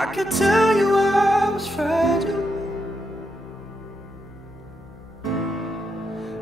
I could tell you I was fragile.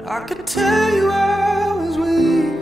I could tell you I was weak.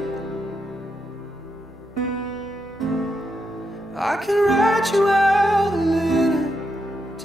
I can write you out a letter,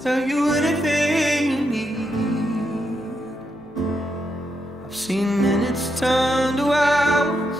tell you anything you need. I've seen minutes turn to hours,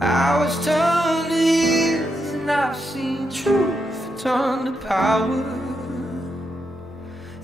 hours turn to years, and I've seen truth turn to power.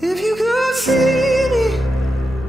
If you could see me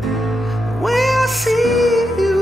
the way I see you,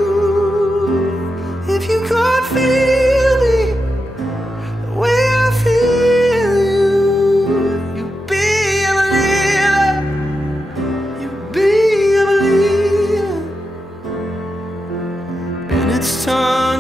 if you could feel me the way I feel you, you'd be a believer. You'd be a believer. And it's turned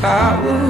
power.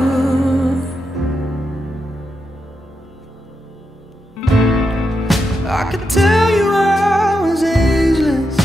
I could tell you I was ageless,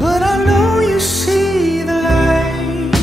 but I know you see the light.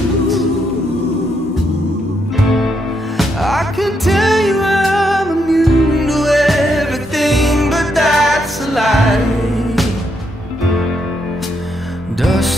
I could tell you I'm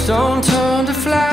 Dust don't turn to flowers,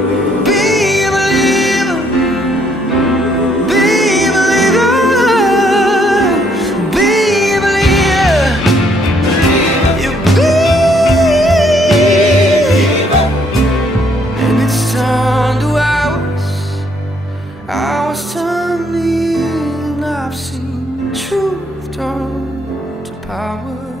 to power.